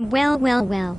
Well, well, well.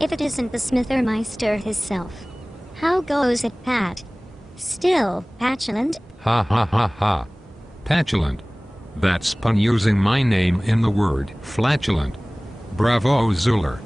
If it isn't the Smithermeister himself. How goes it, Pat? Still, Patchland? Ha ha ha ha. Petulant. That's pun using my name in the word flatulent. Bravo, Zuler.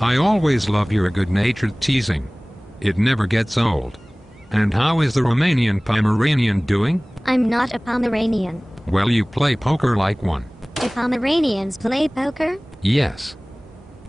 I always love your good-natured teasing. It never gets old. And how is the Romanian Pomeranian doing? I'm not a Pomeranian. Well, you play poker like one. Do Pomeranians play poker? Yes,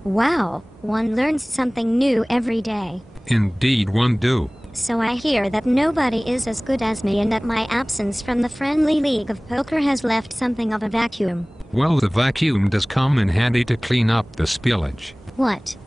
Wow, one learns something new every day. indeed one do. So I hear that nobody is as good as me and that my absence from the friendly league of poker has left something of a vacuum. Well, the vacuum does come in handy to clean up the spillage. What?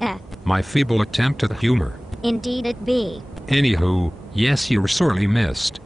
Eh, My feeble attempt at humor. indeed it be. Anywho, yes, you're sorely missed.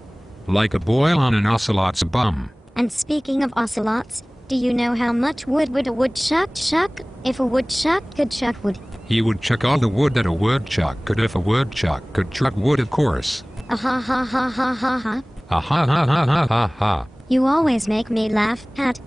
Like a boil on an ocelot's bum. And speaking of ocelots, do you know how much wood would a woodchuck chuck if a woodchuck could chuck wood? He would chuck all the wood that a woodchuck could if a woodchuck could chuck wood, of course. Ah ha ha ha ha ha ha. Ah ha ha ha ha ha ha. You always make me laugh, Pat.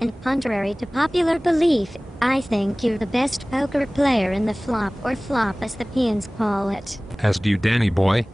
And contrary to popular belief, I think you're the best poker player in the flop or flop as the peons call it. As do you, Danny boy.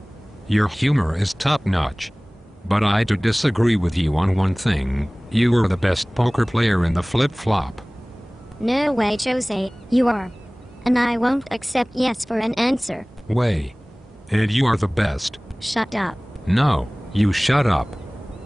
Your humor is top notch. But I do disagree with you on one thing. You are the best poker player in the flip flop. No way, Jose, you are. And I won't accept yes for an answer. Way. And you are the best. Shut up. No, you shut up.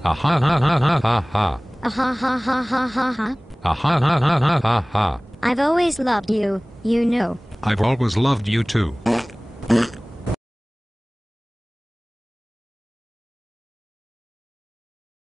Ah ha ha ha ha ha ha. Ah ha ha ha ha ha ha. Ah ha ha ha ha ha ha. I've always loved you, you know. I've always loved you too.